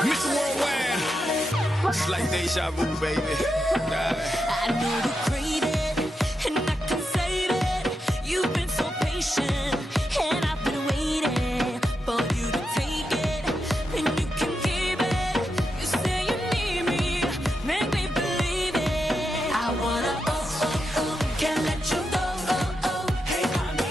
Mr. Worldwide. It's like deja vu, baby. I know the greatest.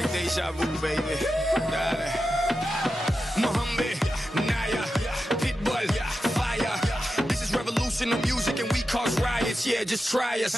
like deja vu, baby. Dale. Mohombi, Nayer, Pitbull, Fire. This is revolution music and we cause riots. Yeah, just try us.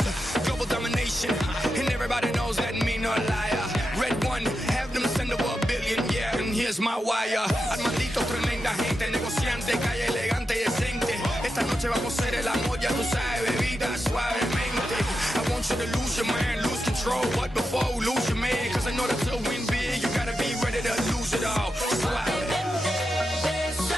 Global domination, and everybody knows that me no liar. Red one, have them send over a billion. Yeah, and here's my wire. Armandito, tremenda gente, negociante, calle elegante y decente. Esta noche vamos a ser el